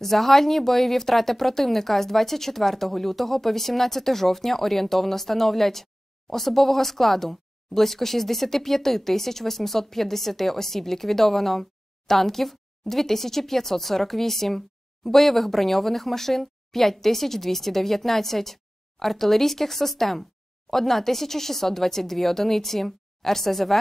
Загальні бойові втрати противника з 24 лютого по 18 жовтня орієнтовно становлять особового складу. Близько 65 тисяч 850 осіб ліквідовано, танків 2548, бойових броньованих машин 5219, артилерійських систем 1622 одиниці, РСЗВ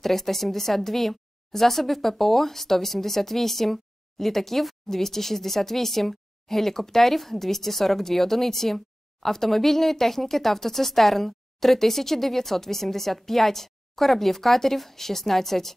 372, засобів ППО 188, літаків 268, гелікоптерів 242 одиниці, автомобільної техніки та автоцистерн 3985, кораблів катерів 16,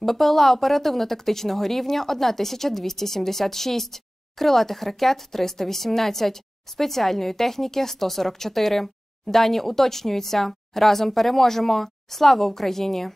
БПЛА оперативно-тактичного рівня 1276, крилатих ракет 318, спеціальної техніки 144. Дані уточнюються. Разом переможемо. Слава Україні!